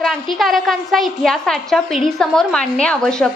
क्रांतिकारकांचा इतिहास आजच्या पिढीसमोर मांडणे आवश्यक.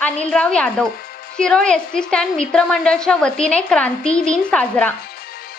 Anilrao Yadav Shirol S T stand मित्रमंडळच्या वतीने क्रांती दिन साजरा.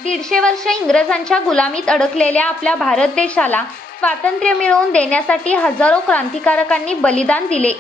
दीडशे वर्ष इंग्रजांच्या गुलामीत अडकलेल्या आपल्या भारत देशाला स्वातंत्र्य मिळवून देण्यासाठी हजारो क्रांतिकारकांनी बलिदान दिले.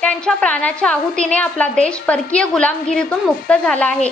त्यांच्या प्राणाच्या आहुतीने आपला देश परकीय गुलामगिरीतून मुक्त झाला आहे.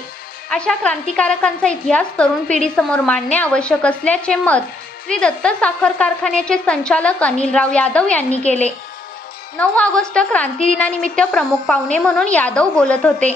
अशा क्रांतिकारकांचा इतिहास तरुण पिढीसमोर मांडणे आवश्यक असल्याचे मत श्री दत्त साखर कारखान्याचे संचालक अनिलराव यादव यांनी केले. नऊ ऑगस्ट क्रांती दिनानिमित्त प्रमुख पाहुणे म्हणून यादव बोलत होते.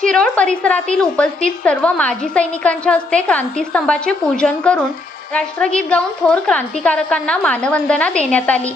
शिरोळ परिसरातील उपस्थित सर्व माजी सैनिकांच्या हस्ते क्रांतीस्तंभाचे पूजन करून राष्ट्रगीत गाऊन थोर क्रांतिकारकांना मानवंदना देण्यात आली.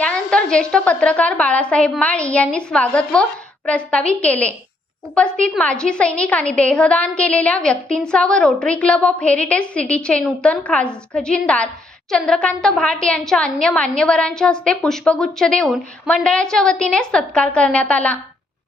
यानंतर ज्येष्ठ पत्रकार बाळासाहेब माळी यांनी स्वागत व प्रस्तावित केले. उपस्थित माजी सैनिक आणि देहदान केलेल्या व्यक्तींचा व रोटरी क्लब ऑफ हेरिटेज सिटीचे नूतन खाज खजिनदार चंद्रकांत भाट यांच्या अन्य मान्यवरांच्या हस्ते पुष्पगुच्छ देऊन मंडळाच्या वतीने सत्कार करण्यात आला.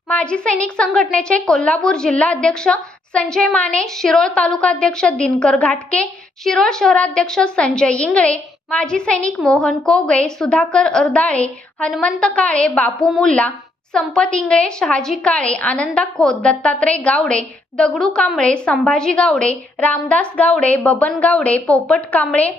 माजी सैनिक संघटनेचे कोल्हापूर जिल्हा अध्यक्ष संजय माने शिरोळ तालुकाध्यक्ष दिनकर घाटके शिरोळ शहराध्यक्ष संजय इंगळे माजी सैनिक मोहन कोगळे सुधाकर अर्दाळे हनुमंत काळे बापू मुल्ला संपत इंगळे शहाजी काळे आनंदा खोत दत्तात्रय गावडे दगडू कांबळे संभाजी गावडे रामदास गावडे बबन गावडे पोपट कांबळे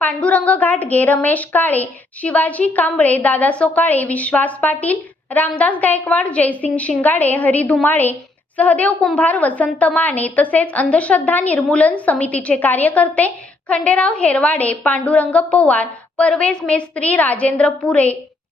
पांडुरंग घाटगे रमेश काळे शिवाजी कांबळे दादासो काळे विश्वास पाटील रामदास गायकवाड जयसिंग शिंगाडे हरी धुमाळे सहदेव कुंभार वसंत माने तसेच अंधश्रद्धा निर्मूलन समितीचे कार्यकर्ते खंडेराव हेरवाडे पांडुरंग पवार परवेज मेस्त्री राजेंद्र पुरे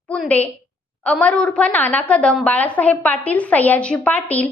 पुंदे अमर उर्फ नाना कदम बाळासाहेब पाटील सयाजी पाटील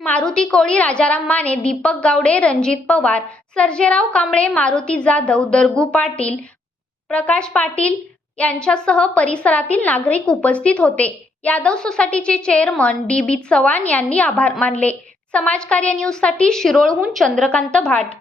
मारुती कोळी राजाराम माने दीपक गावडे रणजित पवार सर्जेराव कांबळे मारुती जाधव दरगू पाटील प्रकाश पाटील यांच्यासह परिसरातील नागरिक उपस्थित होते. यादव सोसायटीचे चेअरमन डी बी चव्हाण यांनी आभार मानले. समाजकार्य न्यूजसाठी शिरोळहून चंद्रकांत भाट.